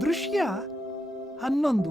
ದೃಶ್ಯ ಹನ್ನೊಂದು,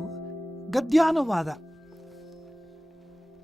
ಗದ್ಯಾನುವಾದ.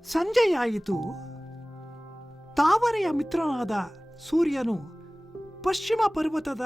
ಸಂಜೆಯಾಯಿತು. ತಾವರೆಯ ಮಿತ್ರನಾದ ಸೂರ್ಯನು ಪಶ್ಚಿಮ ಪರ್ವತದ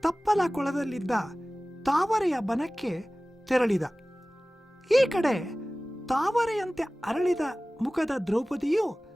ತಪ್ಪಲ ಕೊಳದಲ್ಲಿದ್ದ ತಾವರೆಯ ಬನಕ್ಕೆ ತೆರಳಿದ. ಈ ಕಡೆ ತಾವರೆಯಂತೆ ಅರಳಿದ ಮುಖದ ದ್ರೌಪದಿಯು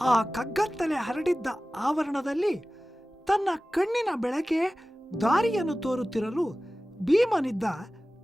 ಆ ಕಗ್ಗತ್ತಲೆ ಹರಡಿದ್ದ ಆವರಣದಲ್ಲಿ ತನ್ನ ಕಣ್ಣಿನ ಬೆಳಕೆ ದಾರಿಯನ್ನು ತೋರುತ್ತಿರಲು ಭೀಮನಿದ್ದ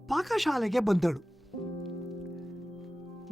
ಪಾಕಶಾಲೆಗೆ ಬಂದಳು.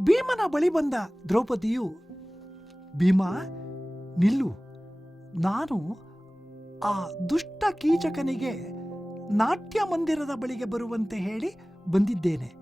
ಭೀಮನ ಬಳಿ ಬಂದ ದ್ರೌಪದಿಯು, ಭೀಮ, ನಿಲ್ಲು. ನಾನು ಆ ದುಷ್ಟ ಕೀಚಕನಿಗೆ ನಾಟ್ಯ ಮಂದಿರದ ಬಳಿಗೆ ಬರುವಂತೆ ಹೇಳಿ ಬಂದಿದ್ದೇನೆ.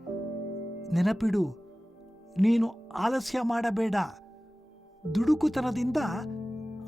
ನೆನಪಿಡು, ನೀನು ಆಲಸ್ಯ ಮಾಡಬೇಡ. ದುಡುಕುತನದಿಂದ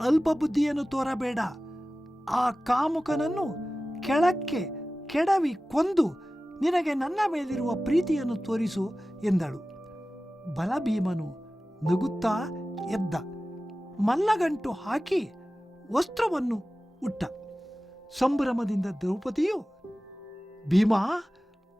ಅಲ್ಪ ಬುದ್ಧಿಯನ್ನು ತೋರಬೇಡ. ಆ ಕಾಮುಕನನ್ನು ಕೆಳಕ್ಕೆ ಕೆಡವಿ ಕೊಂದು ನಿನಗೆ ನನ್ನ ಮೇಲಿರುವ ಪ್ರೀತಿಯನ್ನು ತೋರಿಸು ಎಂದಳು. ಬಲಭೀಮನು ನಗುತ್ತಾ ಎದ್ದ. ಮಲ್ಲಗಂಟು ಹಾಕಿ ವಸ್ತ್ರವನ್ನು ಉಟ್ಟ. ಸಂಭ್ರಮದಿಂದ ದ್ರೌಪದಿಯು, ಭೀಮಾ,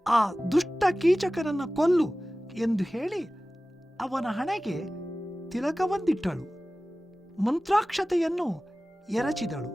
ಆ ದುಷ್ಟ ಕೀಚಕನನ್ನು ಕೊಲ್ಲು ಎಂದು ಹೇಳಿ ಅವನ ಹಣೆಗೆ ತಿಲಕವೊಂದಿಟ್ಟಳು ಮಂತ್ರಾಕ್ಷತೆಯನ್ನು ಎರಚಿದಳು.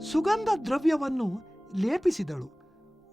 ಸುಗಂಧ ದ್ರವ್ಯವನ್ನು ಲೇಪಿಸಿದಳು.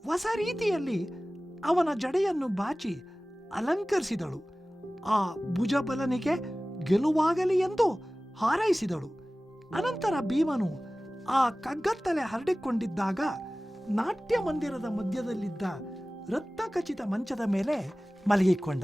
ಹೊಸ ರೀತಿಯಲ್ಲಿ ಅವನ ಜಡೆಯನ್ನು ಬಾಚಿ ಅಲಂಕರಿಸಿದಳು. ಆ ಭುಜಬಲನಿಗೆ ಗೆಲುವಾಗಲಿ ಎಂದು ಹಾರೈಸಿದಳು. ಅನಂತರ ಭೀಮನು ಆ ಕಗ್ಗತ್ತಲೆ ಹರಡಿಕೊಂಡಿದ್ದಾಗ ನಾಟ್ಯ ಮಂದಿರದ ಮಧ್ಯದಲ್ಲಿದ್ದ ರಕ್ತಖಚಿತ ಮಂಚದ ಮೇಲೆ ಮಲಗಿಕೊಂಡ.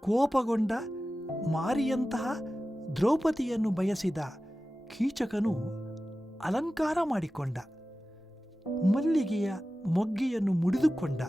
ಕೋಪಗೊಂಡ ಮಾರಿಯಂತಹ ದ್ರೌಪದಿಯನ್ನು ಬಯಸಿದ ಕೀಚಕನು ಅಲಂಕಾರ ಮಾಡಿಕೊಂಡ. ಮಲ್ಲಿಗೆಯ ಮೊಗ್ಗೆಯನ್ನು ಮುಡಿದುಕೊಂಡ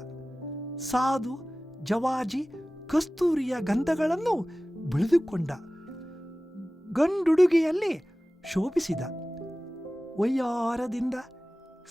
ಸಾಧು ಜವಾಜಿ ಕಸ್ತೂರಿಯ ಗಂಧಗಳನ್ನು ಬೆಳೆದುಕೊಂಡ ಗಂಡುಡುಗೆಯಲ್ಲಿ ಶೋಭಿಸಿದ. ವಯ್ಯಾರದಿಂದ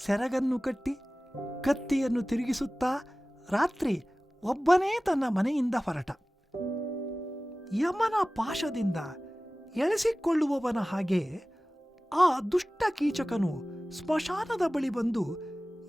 ಸೆರಗನ್ನು ಕಟ್ಟಿ ಕತ್ತಿಯನ್ನು ತಿರುಗಿಸುತ್ತಾ ರಾತ್ರಿ ಒಬ್ಬನೇ ತನ್ನ ಮನೆಯಿಂದ ಹೊರಟ. ಯಮನ ಪಾಶದಿಂದ ಎಳೆಸಿಕೊಳ್ಳುವವನ ಹಾಗೆ ಆ ದುಷ್ಟ ಕೀಚಕನು ಸ್ಮಶಾನದ ಬಳಿ ಬಂದು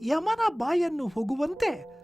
ಯಮನ ಬಾಯನ್ನು ಹೋಗುವಂತೆ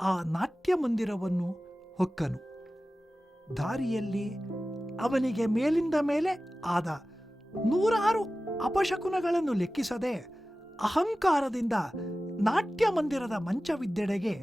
ಆ ನಾಟ್ಯ ಮಂದಿರವನ್ನು ಹೊಕ್ಕನು. ದಾರಿಯಲ್ಲಿ ಅವನಿಗೆ ಮೇಲಿಂದ ಮೇಲೆ ಆದ ನೂರಾರು ಅಪಶಕುನಗಳನ್ನು ಲೆಕ್ಕಿಸದೆ ಅಹಂಕಾರದಿಂದ ನಾಟ್ಯ ಮಂದಿರದ ಮಂಚವಿದ್ದೆಡೆಗೆ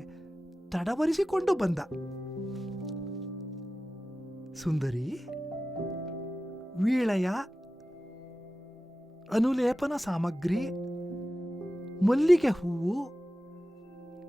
ತಡವರಿಸಿಕೊಂಡು ಬಂದ. ಸುಂದರಿ ವೀಳಯ ಅನುಲೇಪನ ಸಾಮಗ್ರಿ ಮಲ್ಲಿಗೆ ಹೂವು,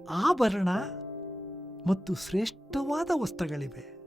ಆಭರಣ ಮತ್ತು ಶ್ರೇಷ್ಠವಾದ ವಸ್ತ್ರಗಳಿವೆ.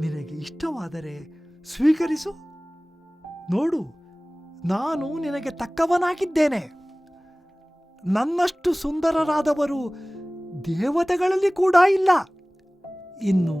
ನಿನಗೆ ಇಷ್ಟವಾದರೆ ಸ್ವೀಕರಿಸು. ನೋಡು, ನಾನು ನಿನಗೆ ತಕ್ಕವನಾಗಿದ್ದೇನೆ. ನನ್ನಷ್ಟು ಸುಂದರರಾದವರು ದೇವತೆಗಳಲ್ಲಿ ಕೂಡ ಇಲ್ಲ. ಇನ್ನು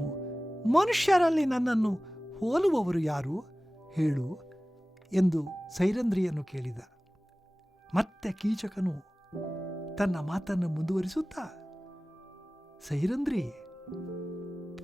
ಮನುಷ್ಯರಲ್ಲಿ ನನ್ನನ್ನು ಹೋಲುವವರು ಯಾರು? ಹೇಳು ಎಂದು ಸೈರಂದ್ರಿಯನ್ನು ಕೇಳಿದ. ಮತ್ತೆ ಕೀಚಕನು ತನ್ನ ಮಾತನ್ನು ಮುಂದುವರಿಸುತ್ತಾ, ಸೈರಂದ್ರಿ,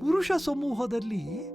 ಪುರುಷ ಸಮೂಹದಲ್ಲಿ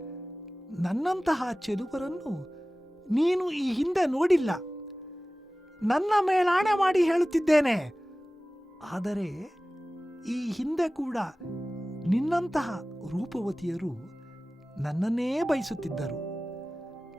ನನ್ನಂತಹ ಚೆಲುವರನ್ನು ನೀನು ಈ ಹಿಂದೆ ನೋಡಿಲ್ಲ. ನನ್ನ ಮೇಲಾಣೆ ಮಾಡಿ ಹೇಳುತ್ತಿದ್ದೇನೆ. ಆದರೆ ಈ ಹಿಂದೆ ಕೂಡ ನಿನ್ನಂತಹ ರೂಪವತಿಯರು ನನ್ನನ್ನೇ ಬಯಸುತ್ತಿದ್ದರು.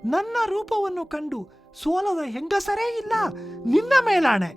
ನನ್ನ ರೂಪವನ್ನು ಕಂಡು ಸೋಲದ ಹೆಂಗಸರೇ ಇಲ್ಲ, ನಿನ್ನ ಮೇಲಾಣೆ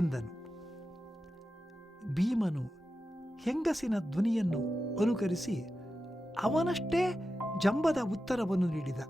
ಎಂದನು. ಭೀಮನು ಹೆಂಗಸಿನ ಧ್ವನಿಯನ್ನು ಅನುಕರಿಸಿ ಅವನಷ್ಟೇ ಜಂಬದ ಉತ್ತರವನ್ನು ನೀಡಿದ.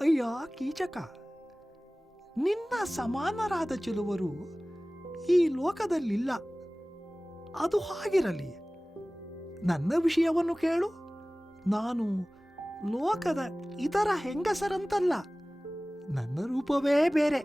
ಅಯ್ಯ ಕೀಚಕ, ನಿನ್ನ ಸಮಾನರಾದ ಚೆಲುವರು ಈ ಲೋಕದಲ್ಲಿಲ್ಲ. ಅದು ಹಾಗಿರಲಿ. ನನ್ನ ವಿಷಯವನ್ನು ಕೇಳು, ನಾನು ಲೋಕದ ಇತರ ಹೆಂಗಸರಂತಲ್ಲ. ನನ್ನ ರೂಪವೇ ಬೇರೆ.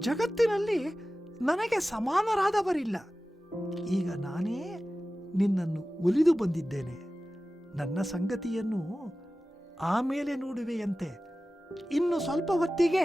ಜಗತ್ತಿನಲ್ಲಿ ನನಗೆ ಸಮಾನರಾದವರಿಲ್ಲ. ಈಗ ನಾನೇ ನಿನ್ನನ್ನು ಒಲಿದು ಬಂದಿದ್ದೇನೆ. ನನ್ನ ಸಂಗತಿಯನ್ನು ಆಮೇಲೆ ನೋಡುವೆಯಂತೆ. ಇನ್ನು ಸ್ವಲ್ಪ ಹೊತ್ತಿಗೆ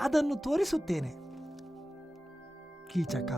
ಅದನ್ನು ತೋರಿಸುತ್ತೇನೆ. ಕೀಚಕ,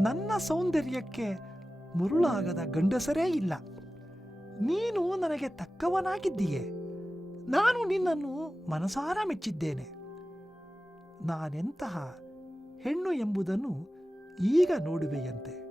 ನನ್ನ ಸೌಂದರ್ಯಕ್ಕೆ ಮುರುಳಾಗದ ಗಂಡಸರೇ ಇಲ್ಲ. ನೀನು ನನಗೆ ತಕ್ಕವನಾಗಿದ್ದೀಯೆ. ನಾನು ನಿನ್ನನ್ನು ಮನಸಾರ ಮೆಚ್ಚಿದ್ದೇನೆ. ನಾನೆಂತಹ ಹೆಣ್ಣು ಎಂಬುದನ್ನು ಈಗ ನೋಡುವೆಯಂತೆ.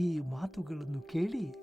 ಈ ಮಾತುಗಳನ್ನು ಕೇಳಿ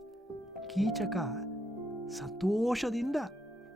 ಕೀಚಕ ಸಂತೋಷದಿಂದ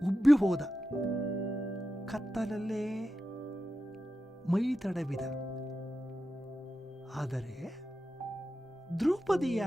ಉಬ್ಬಿ ಹೋದ. ಕತ್ತಲಲ್ಲೇ ಮೈ ತಡವಿದ. ಆದರೆ ದ್ರೌಪದಿಯ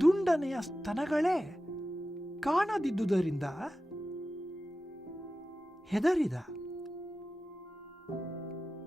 ದುಂಡನೆಯ ಸ್ತನಗಳೇ ಕಾಣದಿದ್ದುದರಿಂದ ಹೆದರಿದ.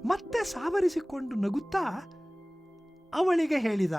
ಮತ್ತೆ ಸಾವರಿಸಿಕೊಂಡು ನಗುತ್ತಾ ಅವಳಿಗೆ ಹೇಳಿದ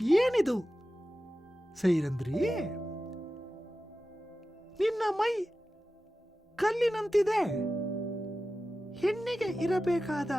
ಏನಿದು ಸೈರಂದ್ರಿ? ನಿನ್ನ ಮೈ ಕಲ್ಲಿನಂತಿದೆ. ಹೆಣ್ಣಿಗೆ ಇರಬೇಕಾದ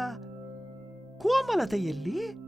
ಕೋಮಲತೆಯಲ್ಲಿ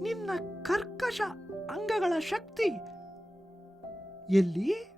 ನಿನ್ನ ಕರ್ಕಶ ಅಂಗಗಳ ಶಕ್ತಿ. ಎಲ್ಲಿ?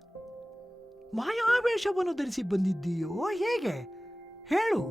ಮಾಯಾವೇಷವನ್ನು ಧರಿಸಿ ಬಂದಿದ್ದೀಯೋ ಹೇಗೆ? ಹೇಳು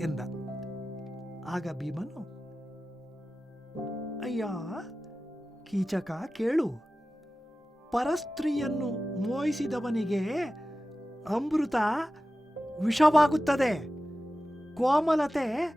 ಎಂದ. ಆಗ ಭೀಮನು, ಅಯ್ಯ, ಕೀಚಕ ಕೇಳು. ಪರಸ್ತ್ರೀಯನ್ನು ಮೋಹಿಸಿದವನಿಗೆ ಅಮೃತ ವಿಷವಾಗುತ್ತದೆ. ಕೋಮಲತೆ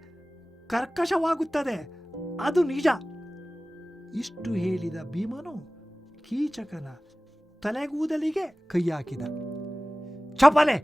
ಕರ್ಕಶವಾಗುತ್ತದೆ. ಅದು ನಿಜ. ಇಷ್ಟು ಹೇಳಿದ ಭೀಮನು ಕೀಚಕನ ತಲೆಗೂದಲಿಗೆ ಕೈ ಹಾಕಿದ. ಚಪಲೆ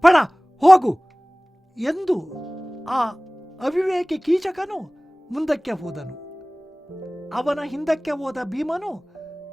ಪಣ ಹೋಗು ಎಂದು ಆ ಅವಿವೇಕಿ ಕೀಚಕನು ಮುಂದಕ್ಕೆ ಹೋದನು. ಅವನ ಹಿಂದಕ್ಕೆ ಹೋದ ಭೀಮನು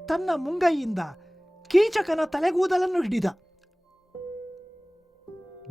ತನ್ನ ಮುಂಗೈಯಿಂದ ಕೀಚಕನ ತಲೆಗೂದಲನ್ನು ಹಿಡಿದ.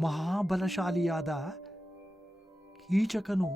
ಮಹಾಬಲಶಾಲಿಯಾದ ಕೀಚಕನು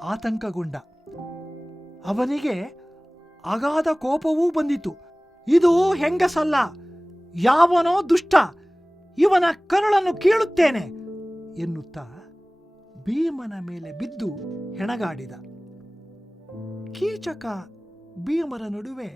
ಆತಂಕಗೊಂಡ. ಅವನಿಗೆ ಅಗಾಧ ಕೋಪವೂ ಬಂದಿತು. ಇದು ಹೆಂಗಸಲ್ಲ, ಯಾವನೋ ದುಷ್ಟ, ಇವನ ಕರುಳನ್ನು ಕೀಳುತ್ತೇನೆ ಎನ್ನುತ್ತಾ ಭೀಮನ ಮೇಲೆ ಬಿದ್ದು ಹೆಣಗಾಡಿದ. ಕೀಚಕ ಭೀಮರ ನಡುವೆ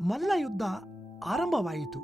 ಮಲ್ಲಯುದ್ಧ ಆರಂಭವಾಯಿತು.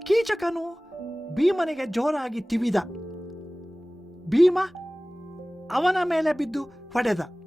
ಕೀಚಕನು ಭೀಮನಿಗೆ ಜೋರಾಗಿ ತಿವಿದ. ಭೀಮ ಅವನ ಮೇಲೆ ಬಿದ್ದು ಹೊಡೆದ.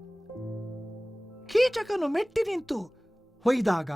ಕೀಚಕನು ಮೆಟ್ಟಿ ನಿಂತು ಹೊಯ್ದಾಗ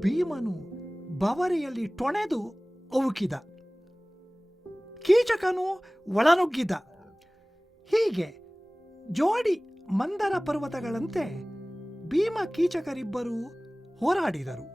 ಭೀಮನು ಬವರಿಯಲ್ಲಿ ಟೊಣೆದು ಅವುಕಿದ ಕೀಚಕನು ಒಳನುಗ್ಗಿದ. ಹೀಗೆ ಜೋಡಿ ಮಂದರ ಪರ್ವತಗಳಂತೆ ಭೀಮ ಕೀಚಕರಿಬ್ಬರೂ ಹೋರಾಡಿದರು.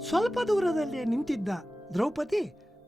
ಸ್ವಲ್ಪ ದೂರದಲ್ಲೇ ನಿಂತಿದ್ದ ದ್ರೌಪದಿ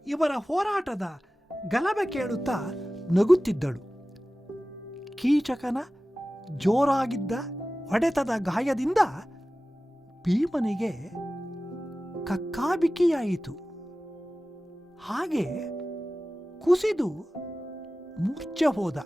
ಇವರ ಹೋರಾಟದ ಗಲಭೆ ಕೇಳುತ್ತಾ ನಗುತ್ತಿದ್ದಳು. ಕೀಚಕನ ಜೋರಾಗಿದ್ದ ಹೊಡೆತದ ಗಾಯದಿಂದ ಭೀಮನಿಗೆ ಕಕ್ಕಾಬಿಕ್ಕಿಯಾಯಿತು. ಹಾಗೆ ಕುಸಿದು ಮೂರ್ಛೆ ಹೋದ.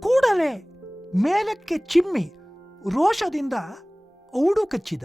ಕೂಡಲೇ ಮೇಲಕ್ಕೆ ಚಿಮ್ಮಿ ರೋಷದಿಂದ ಔಡು ಕಚ್ಚಿದ.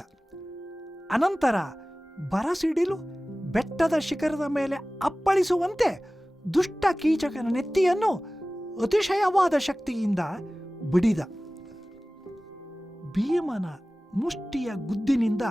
ಅನಂತರ ಬರಸಿಡಿಲು ಬೆಟ್ಟದ ಶಿಖರದ ಮೇಲೆ ಅಪ್ಪಳಿಸುವಂತೆ ದುಷ್ಟ ಕೀಚಕನ ನೆತ್ತಿಯನ್ನು ಅತಿಶಯವಾದ ಶಕ್ತಿಯಿಂದ ಬಿಡಿದ. ಭೀಮನ ಮುಷ್ಟಿಯ ಗುದ್ದಿನಿಂದ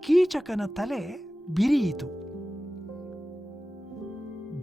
ಕೀಚಕನ ತಲೆ ಬಿರಿಯಿತು.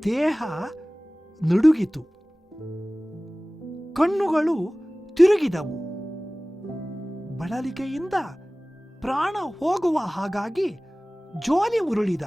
ದೇಹ ನಡುಗಿತು. ಕಣ್ಣುಗಳು ತಿರುಗಿದವು. ಬಳಲಿಕೆಯಿಂದ ಪ್ರಾಣ ಹೋಗುವ ಹಾಗಾಗಿ ಜೋಲಿ ಉರುಳಿದ.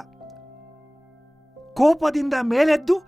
ಕೋಪದಿಂದ ಮೇಲೆದ್ದು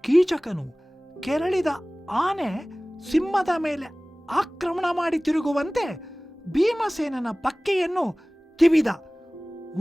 ಕೀಚಕನು ಕೆರಳಿದ ಆನೆ ಸಿಂಹದ ಮೇಲೆ ಆಕ್ರಮಣ ಮಾಡಿ ತಿರುಗುವಂತೆ ಭೀಮಸೇನನ ಪಕ್ಕೆಯನ್ನು ತಿವಿದ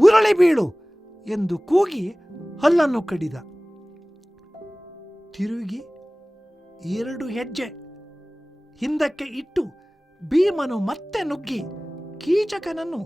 ಉರಳಿ ಬೀಳು ಎಂದು ಕೂಗಿ ಹಲ್ಲನ್ನು ಕಡಿದ. ತಿರುಗಿ ಎರಡು ಹೆಜ್ಜೆ ಹಿಂದಕ್ಕೆ ಇಟ್ಟು ಭೀಮನು ಮತ್ತೆ ನುಗ್ಗಿ ಕೀಚಕನನ್ನು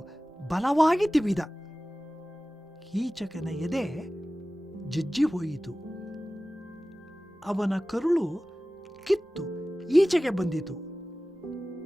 ಬಲವಾಗಿ ತಿವಿದ. ಕೀಚಕನ ಎದೆ ಜಜ್ಜಿ ಹೋಯಿತು. ಅವನ ಕರುಳು ಕಿತ್ತು ಈಚೆಗೆ ಬಂದಿತು.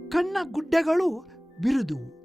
ಕಣ್ಣ ಗುಡ್ಡೆಗಳು ಬಿರುದುವು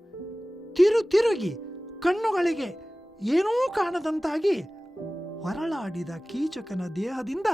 ತಿರು ತಿರುಗಿ ಕಣ್ಣುಗಳಿಗೆ ಏನೂ ಕಾಣದಂತಾಗಿ ಹೊರಳಾಡಿದ ಕೀಚಕನ ದೇಹದಿಂದ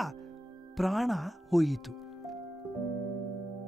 ಪ್ರಾಣ ಹೋಯಿತು.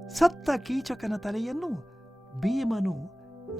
ಸತ್ತ ಕೀಚಕನ ತಲೆಯನ್ನು ಭೀಮನು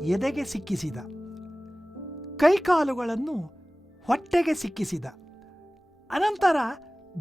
ಎದೆಗೆ ಸಿಕ್ಕಿಸಿದ. ಕೈಕಾಲುಗಳನ್ನು ಹೊಟ್ಟೆಗೆ ಸಿಕ್ಕಿಸಿದ. ಅನಂತರ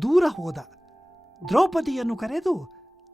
ದೂರ ಹೋದ. ದ್ರೌಪದಿಯನ್ನು ಕರೆದು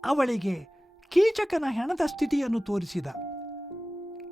ಅವಳಿಗೆ ಕೀಚಕನ ಹೆಣದ ಸ್ಥಿತಿಯನ್ನು ತೋರಿಸಿದ.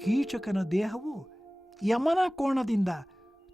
ಕೀಚಕನ ದೇಹವು ಯಮನ ಕೋಣದಿಂದ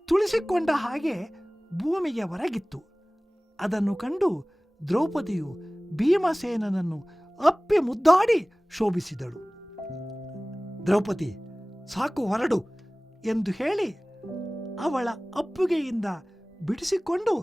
ತುಳಿಸಿಕೊಂಡ ಹಾಗೆ ಭೂಮಿಗೆ ಹೊರಗಿತ್ತು. ಅದನ್ನು ಕಂಡು ದ್ರೌಪದಿಯು ಭೀಮಸೇನನನ್ನು ಅಪ್ಪಿ ಮುದ್ದಾಡಿ ಶೋಭಿಸಿದಳು. ದ್ರೌಪದಿ, ಸಾಕು ಹೊರಡು ಎಂದು ಹೇಳಿ ಅವಳ ಅಪ್ಪುಗೆಯಿಂದ ಬಿಡಿಸಿಕೊಂಡು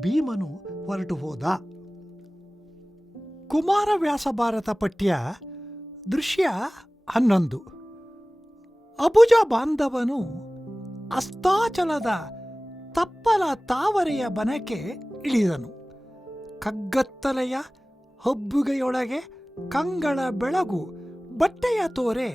ಭೀಮನು ಹೊರಟು ಹೋದ. ಕುಮಾರವ್ಯಾಸ ಭಾರತ ಪಠ್ಯ ದೃಶ್ಯ ಹನ್ನೊಂದು. ಅಬುಜ ಬಾಂಧವನು ಅಸ್ತಾಚಲದ ತಪ್ಪಲ ತಾವರೆಯ ಬನಕ್ಕೆ ಇಳಿದನು. ಕಗ್ಗತ್ತಲೆಯ ಹಬ್ಬುಗೆಯೊಳಗೆ ಕಂಗಳ ಬೆಳಗು ಬಟ್ಟೆಯ ತೋರೆ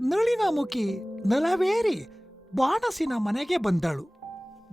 ನಳಿನ ಮುಖಿ ನೆಲವೇರಿ ಬಾಣಸಿನ ಮನೆಗೆ ಬಂದಳು.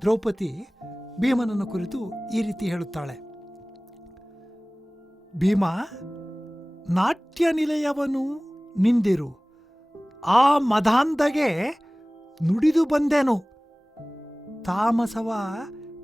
ದ್ರೌಪದಿ ಭೀಮನನ್ನು ಕುರಿತು ಈ ರೀತಿ ಹೇಳುತ್ತಾಳೆ. ಭೀಮ ನಾಟ್ಯ ನಿಲಯವನು ನಿಂದಿರು. ಆ ಮದಾಂಧಗೆ ನುಡಿದು ಬಂದೆನು. ತಾಮಸವ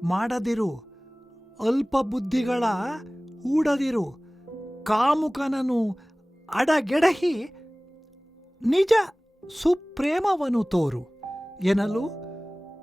ಮಾಡದಿರು. ಅಲ್ಪ ಬುದ್ಧಿಗಳ ಹೂಡದಿರು. ಕಾಮುಕನನು ಅಡಗೆಡಹಿ ನಿಜ ಸುಪ್ರೇಮವನು ತೋರು ಎನ್ನಲು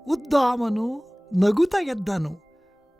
ಉದ್ದಾಮನು ನಗುತ ಎದ್ದನು.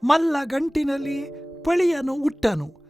ಮಲ್ಲ ಗಂಟಿನಲ್ಲಿ ಪಳಿಯನು ಉಟ್ಟನು.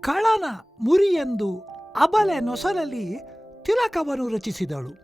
ಕಳನ ಮುರಿಯೆಂದು ಅಬಲೆ ನೊಸಲಲ್ಲಿ ತಿಲಕವನ್ನು ರಚಿಸಿದಳು.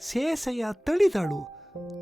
ಸೇಸೆಯ ತಳಿದಳು.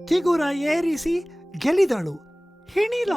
ತಿಗುರ ಏರಿಸಿ ಗೆಲಿದಳು. ಹಿಣಿಲ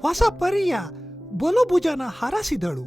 ಹೊಸ ಪರಿಯ ಬಲುಭುಜನ ಹರಸಿದಳು.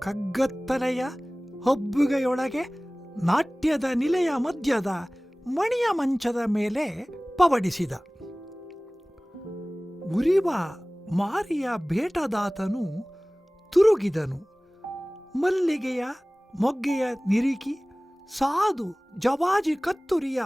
ಕಗ್ಗತ್ತಲೆಯ ಹೊಬ್ಬುಗೆಯೊಳಗೆ ನಾಟ್ಯದ ನಿಲೆಯ ಮಧ್ಯದ ಮಣಿಯ ಮಂಚದ ಮೇಲೆ ಪವಡಿಸಿದ. ಉರಿವ ಮಾರಿಯ ಬೇಟದಾತನು ತುರುಗಿದನು. ಮಲ್ಲಿಗೆಯ ಮೊಗ್ಗೆಯ ನಿರಿಕಿ ಸಾದು ಜವಾಜಿ ಕತ್ತುರಿಯ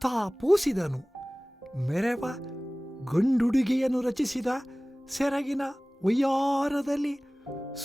ತಾ ಪೂಸಿದನು. ಮೆರವ ಗಂಡುಡುಗೆಯನ್ನು ರಚಿಸಿದ ಸೆರಗಿನ ಒಯ್ಯಾರದಲ್ಲಿ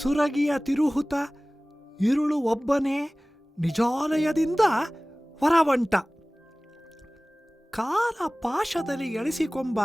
ಸುರಗಿಯ ತಿರುಹುತ ಇರುಳು ಒಬ್ಬನೇ ನಿಜಾಲಯದಿಂದ ಹೊರವಂಟ. ಕಾಲ ಪಾಶದಲ್ಲಿ ಎಳಿಸಿಕೊಂಬ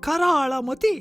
ಕರಾಳಮತಿ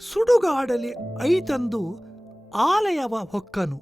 ಸುಡುಗಾಡಲಿ ಐತಂದು ಆಲಯವ ಹೊಕ್ಕನು.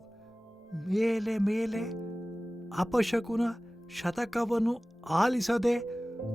ಮೇಲೆ ಮೇಲೆ ಅಪಶಕುನ ಶತಕವನ್ನು ಆಲಿಸದೆ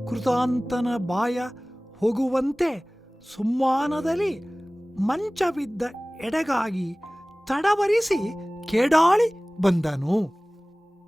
ಕೃತಾಂತನ ಬಾಯ ಹೋಗುವಂತೆ ಸುಮ್ಮಾನದಲ್ಲಿ ಮಂಚವಿದ್ದ ಎಡಗಾಗಿ ತಡವರಿಸಿ ಕೇಡಾಳಿ ಬಂದನು.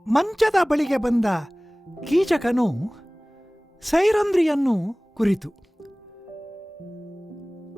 ಮಂಚದ ಬಳಿಗೆ ಬಂದ ಕೀಚಕನು ಸೈರಂದ್ರಿಯನ್ನು ಕುರಿತು,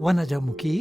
ವನಜಮುಖಿ,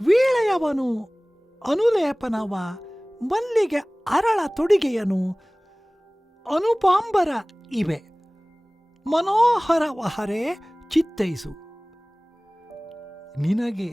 ವೀಳೆಯವನು ಅನುಲೇಪನವ ಮಲ್ಲಿಗೆ ಅರಳ ತೊಡಿಗೆಯನು ಅನುಪಾಂಬರ ಇವೆ. ಮನೋಹರವಹರೇ ಚಿತ್ತೈಸು. ನಿನಗೆ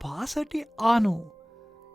ಪಾಸಟಿ ಆನು.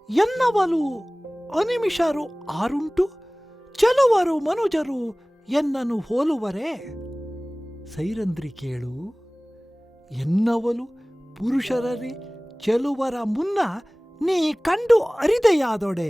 ಎನ್ನವಲು ಅನಿಮಿಷರು ಆರುಂಟು, ಚಲುವರು ಮನುಜರು ಎನ್ನನು ಹೋಲುವರೆ. ಸೈರಂದ್ರಿ ಕೇಳು, ಎನ್ನವಲು ಪುರುಷರರಿ ಚೆಲುವರ ಮುನ್ನ ನೀ ಕಂಡು ಅರಿದೆಯಾದೊಡೆ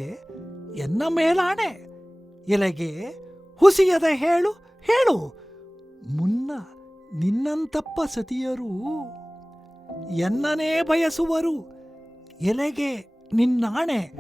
ಎನ್ನ ಮೇಲಾಣೆ? ಎಲೆಗೆ ಹುಸಿಯದ ಹೇಳು ಹೇಳು. ಮುನ್ನ ನಿನ್ನಂತಪ್ಪ ಸತಿಯರು, ಎನ್ನನೇ ಬಯಸುವರು. ಎಲೆಗೆ ನಿನ್ನಾಣೆ,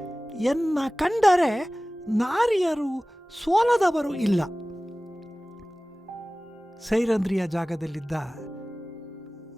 ಎನ್ನ ಕಂಡರೆ ನಾರಿಯರು ಸೋಲದವರು ಇಲ್ಲ. ಸೈರಂದ್ರಿಯ ಜಾಗದಲ್ಲಿದ್ದ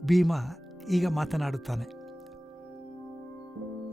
ಭೀಮ ಈಗ ಮಾತನಾಡುತ್ತಾನೆ.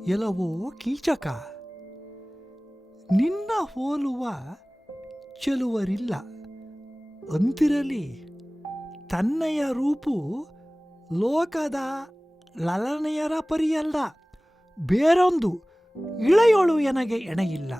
ಎಲವೋ ಕೀಚಕ. ನಿನ್ನ ಹೋಲುವ ಚೆಲುವರಿಲ್ಲ. ಅಂತಿರಲಿ, ತನ್ನಯ ರೂಪು ಲೋಕದ ಲಲನೆಯರ ಪರಿಯಲ್ಲ. ಬೇರೊಂದು ಇಳೆಯೋಳು ಎನಗೆ ಎಣೆಯಿಲ್ಲ.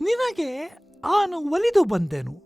ನಿನಗೆ ಆನು ಒಲಿದು ಬಂದೆನು.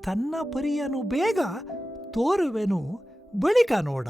ತನ್ನ ಪರಿಯನು ಬೇಗ ತೋರುವೆನು. ಬಳಿಕ ನೋಡ,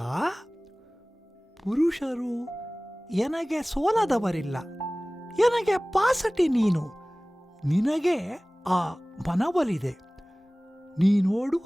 ಪುರುಷರು ಎನಗೆ ಸೋಲದವರಿಲ್ಲ. ಎನಗೆ ಪಾಸಟಿ ನೀನು. ನಿನಗೆ ಆ ಮನವಲಿದೆ ನೀನೋಡು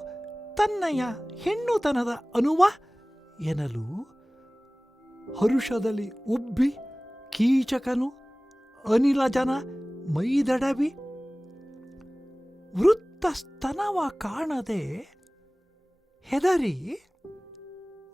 ತನ್ನಯ ಹೆಣ್ಣುತನದ ಅನುವ ಎನಲು. ಹರುಷದಲ್ಲಿ ಉಬ್ಬಿ ಕೀಚಕನು ಅನಿಲಜನ ಮೈದಡವಿ. ವೃತ್ತ ಸ್ತನವ ಕಾಣದೆ ಹೆದರಿ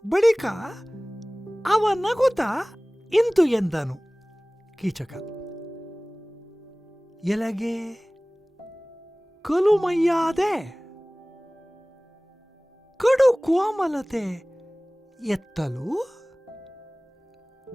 ಬಳಿಕ ಅವ ನಗುತ್ತ ಇಂತು ಎಂದನು ಕೀಚಕ. ಎಲಗೆ ಕಲುಮಯ್ಯಾದೆ ಕಡು ಕೋಮಲತೆ ಎತ್ತಲು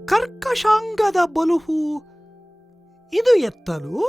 ಕರ್ಕಶಾಂಗದ ಬಲುಹು ಇದು ಎತ್ತಲು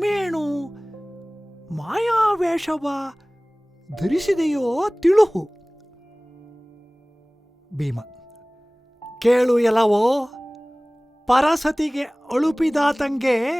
ಮೇಣು ಮಾಯಾವೇಷವ ಧರಿಸಿದೆಯೋ ತಿಳುಹು. ಭೀಮ. ಕೇಳು ಎಲವೋ ಪರಸತಿಗೆ ಅಳುಪಿದಾತಂಗೆ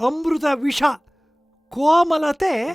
ಅಮೃತ ವಿಷ, ಕೋಮಲತೆ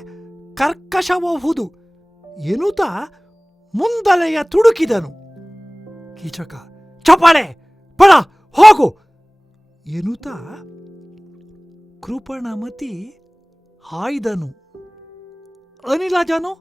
ಕರ್ಕಶವಹುದು. ಎನ್ನುತ್ತ ಮುಂದಲೆಯ ತುಡುಕಿದನು. ಕೀಚಕ ಚಪಾಳೆ ಬಡ, ಹೋಗು. ಎನ್ನುತ್ತ ಕೃಪಣಮತಿ ಹಾಯ್ದನು. ಅನಿಲಜನು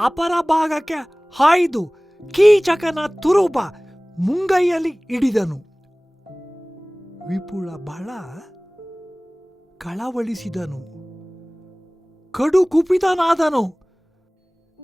ಅಪರ ಭಾಗಕ್ಕೆ ಹಾಯ್ದು ಕೀಚಕನ ತುರುಬ ಮುಂಗೈಯಲ್ಲಿ ಹಿಡಿದನು. ವಿಪುಳ ಬಳ ಕಳವಳಿಸಿದನು. ಕಡು ಕುಪಿತನಾದನು.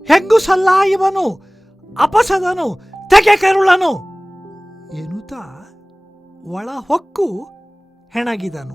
ಹೆಂಗು ಇವನು ಅಪಸದನು, ತೆಗೆ ಕರುಳನು ಎನ್ನುತ್ತ ಒಳ ಹೊಕ್ಕು ಹೆಣಗಿದನು.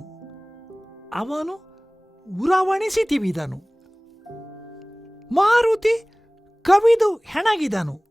ಅವನು ಉರವಣಿಸಿ ತಿವಿದನು. ಮಾರುತಿ ಕವಿದು ಹೆಣಗಿದನು.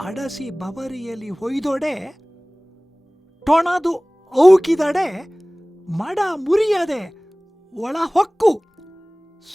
ಅಡಸಿ ಬಬರಿಯಲ್ಲಿ ಹೊಯ್ದೊಡೆ, ಟೊಣದು ಔಕಿದಡೆ, ಮಡ ಮುರಿಯದೆ, ಒಳ ಹೊಕ್ಕು,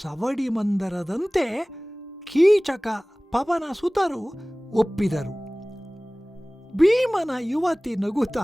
ಸವಡಿ ಮಂದರದಂತೆ ಕೀಚಕ ಪವನ ಸುತರು ಒಪ್ಪಿದರು. ಭೀಮನ ಯುವತಿ ನಗುತ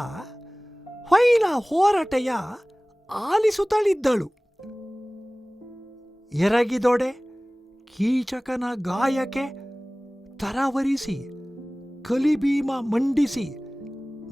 ಹೊಯ್ಲ ಹೋರಟೆಯ ಆಲಿಸುತ್ತಳಿದ್ದಳು ಎರಗಿದೊಡೆ ಕೀಚಕನ ಗಾಯಕ್ಕೆ ತರವರಿಸಿ ಕಲಿಭೀಮ ಮಂಡಿಸಿ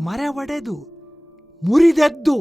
ಮರೆವಡೆದು, ಮುರಿದೆದ್ದು,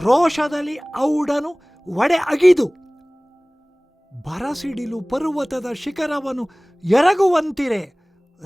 ರೋಷದಲ್ಲಿ ಔಡನು ಒಡೆ ಅಗಿದು. ಬರಸಿಡಿಲು ಪರ್ವತದ ಶಿಖರವನ್ನು ಎರಗುವಂತಿರೆ,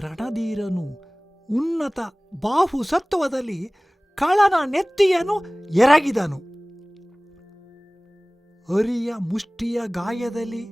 ರಣಧೀರನು ಉನ್ನತ ಬಾಹು ಸತ್ವದಲ್ಲಿ ಕಳನ ನೆತ್ತಿಯನು ಎರಗಿದನು. ಅರಿಯ ಮುಷ್ಟಿಯ ಗಾಯದಲ್ಲಿ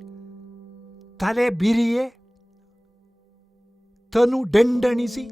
ತಲೆ ಬಿರಿಯೆ ತನು ಡೆಂಡಣಿಸಿ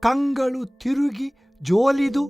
ಕಂಗಳು ತಿರುಗಿ ಜೋಲಿದು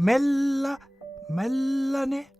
ಮೆಲ್ಲ ಮೆಲ್ಲನೆ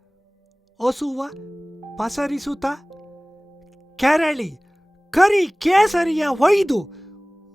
ಒಸುವ ಪಸರಿಸುತ್ತ ಕೆರಳಿ ಕರಿ ಕೇಸರಿಯ ಹೊಯ್ದು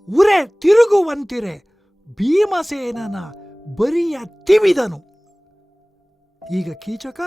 ಉರೆ ತಿರುಗುವಂತಿರೆ ಭೀಮಸೇನನ ಬರಿಯ ತಿವಿದನು. ಈಗ ಕೀಚಕ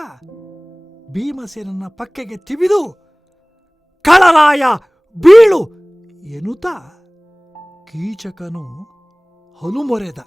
ಭೀಮಸೇನನ ಪಕ್ಕೆಗೆ ತಿವಿದು ಕಳರಾಯ ಬೀಳು ಎನ್ನುತ್ತ ಕೀಚಕನು ಹಲುಮೊರೆದ.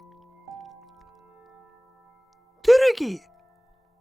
ತಿರುಗಿ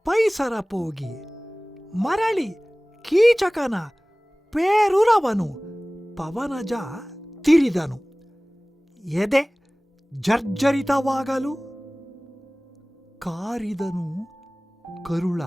ಪೈಸರ ಪೋಗಿ ಮರಳಿ ಕೀಚಕನ ಪೇರುರವನು ಪವನಜ ತಿರಿದನು. ಎದೆ ಜರ್ಜರಿತವಾಗಲು ಕಾರಿದನು ಕರುಳ.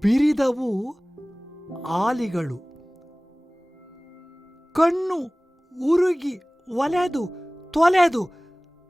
ಬಿರಿದವು ಆಲಿಗಳು. ಕಣ್ಣು ಉರುಗಿ ಒಲೆದು ತೊಲೆದು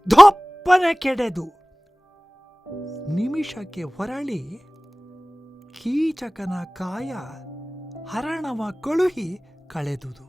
ಧೊಪ್ಪನೆ ಕೆಡೆದು. ನಿಮಿಷಕ್ಕೆ ಹೊರಳಿ ಕೀಚಕನ ಕಾಯ ಹರಣವ ಕಳುಹಿ ಕಳೆದುದು.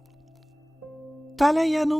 ತಲೆಯನು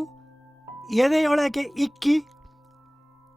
ಎದೆಯೊಳಗೆ ಇಕ್ಕಿ,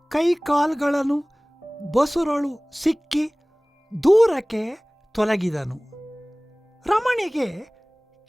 ಕೈಕಾಲ್ಗಳನ್ನು ಬಸುರಳು ಸಿಕ್ಕಿ ದೂರಕ್ಕೆ ತೊಲಗಿದನು. ರಮಣಿಗೆ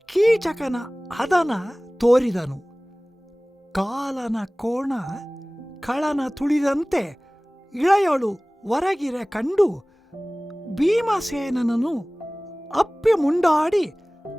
ಕೀಚಕನ ಹದನ ತೋರಿದನು. ಕಾಲನ ಕೋಣ ಕಳನ ತುಳಿದಂತೆ ಇಳೆಯಳು ಹೊರಗಿರೆ ಕಂಡು ಭೀಮಸೇನನನು ಅಪ್ಪಿ ಮುಂಡಾಡಿ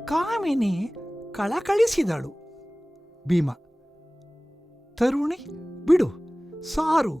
ಕಾಮಿನಿ ಕಳಕಳಿಸಿದಳು. ಭೀಮ, ತರುಣಿ, ಬಿಡು, ಸಾರು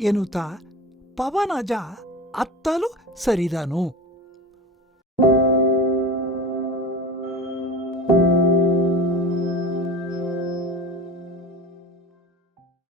ಎನ್ನುತ್ತಾ ಪವನಜ ಅತ್ತಲು ಸರಿದನು.